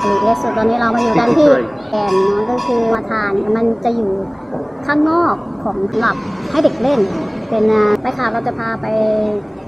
เอกเลสสุดตอนนี้เรามาอยู่กันที่แอนเนาะก็คือมาทานมันจะอยู่ข้างนอกของสำหรับให้เด็กเล่น เป็นอ่าไปค่ะเราจะพาไป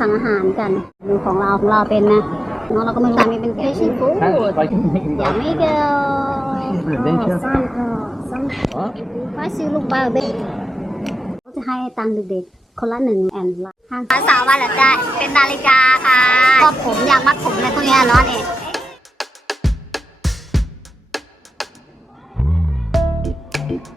สั่งอาหารกันดูของเราของเราเป็นนะเนาะเราก็ไม่รู้มีเป็นฟิชชิ่งฟู้ด Like making อย่าไม่เกล Adventure ซ้ำก็ซ้ What? ำว่าซื้อลูกบาร์เบกเขาจะให้ตังค์เด็กๆคนละหนึ่งแอนละห้างภาษาว่าแบบได้เป็นนาฬิกาค่ะก็ผมอยากมัดผมเลยพวกเนี้ยเนาะนี่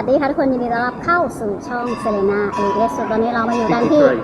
วัสดีค่ะทุกคนยินดีต้อนรับเข้าสู่ช่องเซเลนาเอเอสตอนนี้เรามาอยู่กันที่ Great.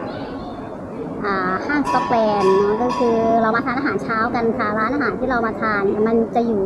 อ่าห้างสต็อกแลนด์เนาะก็คือเรามาทานอาหารเช้ากันค่ะร้านอาหารที่เรามาทานเนี่ยมันจะอยู่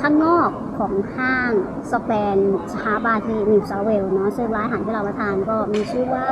ข้างนอกของห้างสต็อกแลนด์ชาบาที่นิวเซาเวลเนาะซึ่งร้านอาหารที่เรามาทานก็มีชื่อว่า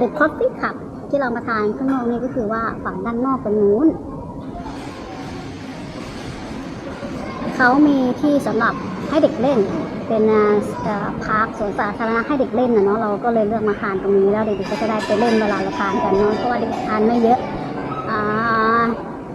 The Coffee Cup ที่เรามาทานข้างนอกนี่ก็คือว่าฝั่งด้านนอกตรงนู้นเขามีที่สำหรับให้เด็กเล่น เป็นอ่าพาร์คสวนสาธารณะให้เด็กเล่นนะเนาะเราก็เลยเลือกมาทานตรงนี้แล้วเด็กๆก็จะได้ไปเล่นเวลาเราทานกันเนาะเพราะว่าเด็กทานไม่เยอะอ่า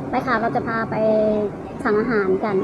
ไปค่ะเราจะพาไปสั่งอาหารกัน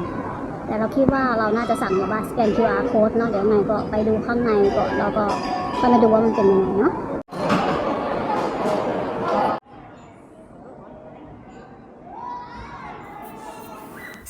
แต่เราคิดว่าเราน่าจะสั่งแบบว่าสแกน QR code เนาะเดี๋ยวไงก็ไปดูข้างในก่อนแล้วก็ค่อยมาดูว่ามันเป็นยังไงเนาะ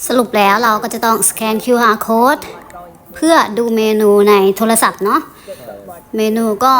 สรุปแล้วเราก็จะต้องสแกน QR code เพื่อดูเมนูในโทรศัพท์เนาะเมนูก็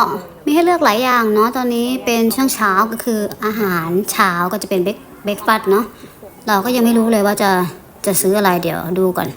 มีให้เลือกหลายอย่างเนาะตอนนี้เป็นช่วงเช้าก็คืออาหารเช้าก็จะเป็นเบรกเบรกฟาสต์เนาะเราก็ยังไม่รู้เลยว่าจะจะซื้ออะไรเดี๋ยวดูก่อน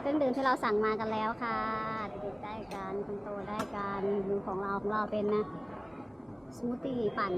เครื่องดื่มที่เราสั่งมากันแล้วค่ะเด็กๆได้กันคนโตได้กันดูของเราของเราเป็นนะสมูทตี้ปั่น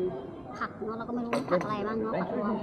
ผักเนาะเราก็ไม่รู้ผักอะไรบ้างเนาะผักรวม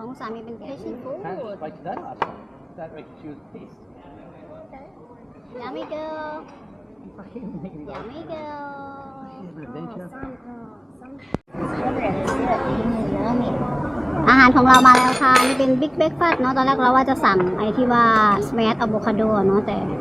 ของสามีเป็นฟิชชิ่งฟู้ด Can't like that last one. That makes you choose a piece. ยามิเกิล Fucking making ยามิเกิล adventure. อาหารของเรามาแล้วค่ะ นี่เป็นบิ๊กเบรกฟาสต์เนาะ ตอนแรกเราว่าจะสั่งไอ้ที่ว่าสแม s อะโวคาโดเนาะแต่ เ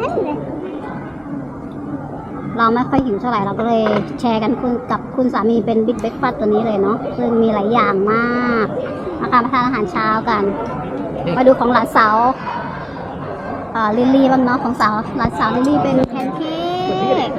ราไม่ค่อยหิวเท่าไหร่เราก็เลยแชร์กันคุณกับคุณสามีเป็นบิ๊กเบรกฟาสต์ตัวนี้เลยเนาะซึ่งมีหลายอย่างมากมาการมาทานอาหารเช้ากัน มาดูของหลานสาวเอ่อลิลลี่บ้างเนาะของสาวหลานสาวลิลลี่เป็นแพนเค้ก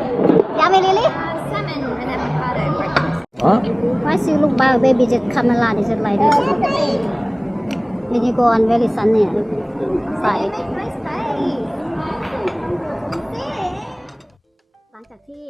ยาไหมลิลลี่ Salmon and avocado breakfast. What? Why you look by baby just come and land is it like this Then you go on very sunny side ที่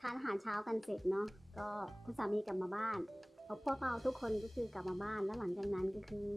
ทานอาหารเช้ากันเสร็จเนาะก็คุณสามีกลับมาบ้านเอาพวกเราทุกคนก็คือกลับมาบ้านแล้วหลังจากนั้นก็คือ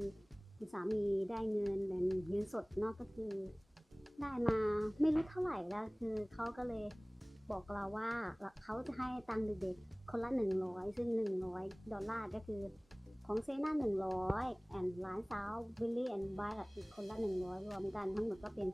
คุณสามีได้เงินเป็นเงินสดเนาะก็คือ ได้มาไม่รู้เท่าไหร่แล้วคือเขาก็เลยบอกเราว่าเขาจะให้ตังค์เด็กๆคนละหนึ่งร้อยซึ่งหนึ่งร้อยดอลลาร์ก็คือของเซน่าหนึ่งร้อยแอนร้านสาววิลลี่แอนด์บายอีกคนละหนึ่งร้อยรวมกันทั้งหมดก็เป็น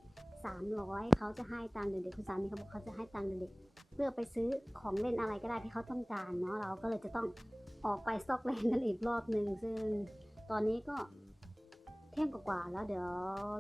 ามร้อยเขาจะให้ตังค์เด็กๆคุณสามีเขาบอกเขาจะให้ตังค์เด็กๆเพื่อไปซื้อของเล่นอะไรก็ได้ที่เขาต้องการเนาะเราก็เลยจะต้องออกไปซอกเลนกันอีกรอบหนึ่งซึ่งตอนนี้ก็เที่ยงกว่าๆแล้วเดี๋ยว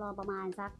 รอประมาณสัก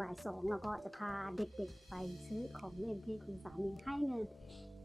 บ่ายสองเราก็จะพาเด็กๆไปซื้อของเล่นที่คุณสามีให้เงิน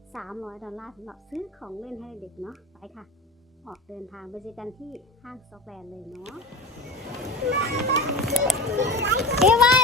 300 ดอลลาร์สำหรับซื้อของเล่นให้เด็กเนาะไปค่ะ ออกเดินทางไปเจอกันที่ห้างสต็อกแลนเลยเนาะเอ้ย Violet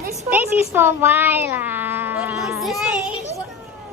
Violet. this is for Violet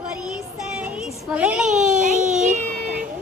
What do you say? It's for Lily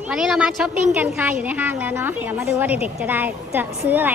วันนี้เรามาช้อปปิ้งกันค่ะอยู่ในห้างแล้วเนาะเดี๋ยวมาดูว่าเด็กๆจะได้จะซื้ออะไร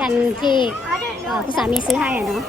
กันที่เอ่อคุณสามีซื้อให้อะเนาะ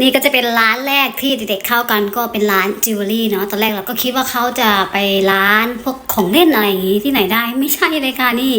นี่ก็จะเป็นร้านแรกที่เด็กๆเข้ากันก็เป็นร้านจิวเวลรี่เนาะตอนแรกเราก็คิดว่าเขาจะไปร้านพวกของเล่นอะไรอย่างงี้ที่ไหนได้ไม่ใช่เลยค่ะนี่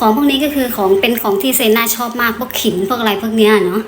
ของพวกนี้ก็คือของเป็นของที่เซน่าชอบมากพวกขิงพวกอะไรพวกเนี้ยเนาะ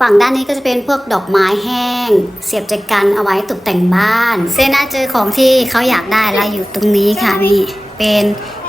ฝั่งด้านนี้ก็จะเป็นพวกดอกไม้แห้ง เสียบแจกันเอาไว้ตกแต่งบ้าน เซน่าเจอของที่เขาอยากได้แล้วอยู่ตรงนี้ค่ะนี่เป็น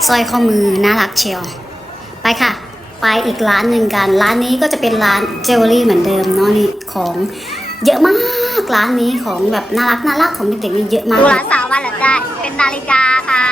สร้อยข้อมือน่ารักเชียว ไปค่ะ ไปอีกร้านหนึ่งกัน ร้านนี้ก็จะเป็นร้านเจวเวลรี่เหมือนเดิมเนาะนี่ของเยอะมากร้านนี้ของแบบน่ารักน่ารักของเด็กๆนี่เยอะมากดูร้านสาววันละได้เป็นนาฬิกาค่ะ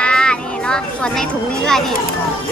ส่วนในถุงนี้ด้วยนี่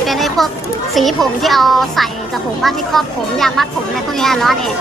เป็นไอ้พวกสีผมที่เอาใส่กับผมบ้านที่ครอบผมยางมัดผมอะไรพวกนี้เนาะนี่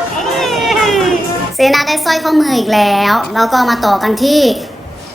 เซนาได้สร้อยข้อมืออีกแล้ว แล้วก็มาต่อกันที่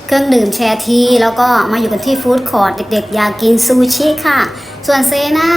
เครื่องดื่มแชร์ทีแล้วก็มาอยู่กันที่ฟู้ดคอร์ทเด็กๆ อยากกินซูชิค่ะ ส่วนเซนา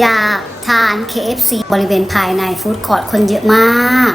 อยากทาน KFC บริเวณภายในฟู้ดคอร์ทคนเยอะมาก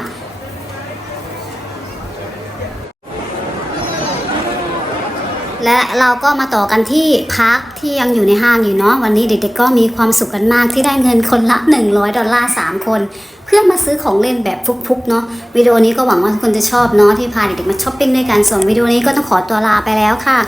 และเราก็มาต่อกันที่พักที่ยังอยู่ในห้างอยู่เนาะวันนี้เด็กๆก็มีความสุขกันมากที่ได้เงินคนละ 100 ดอลลาร์3คน เพื่อมาซื้อของเล่นแบบฟุกๆเนาะวิดีโอนี้ก็หวังว่าทุกคนจะชอบเนาะที่พาเด็กๆมาช้อปปิ้งด้วยกันส่วนวิดีโอนี้ก็ต้องขอตัวลาไปแล้วค่ะ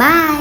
บาย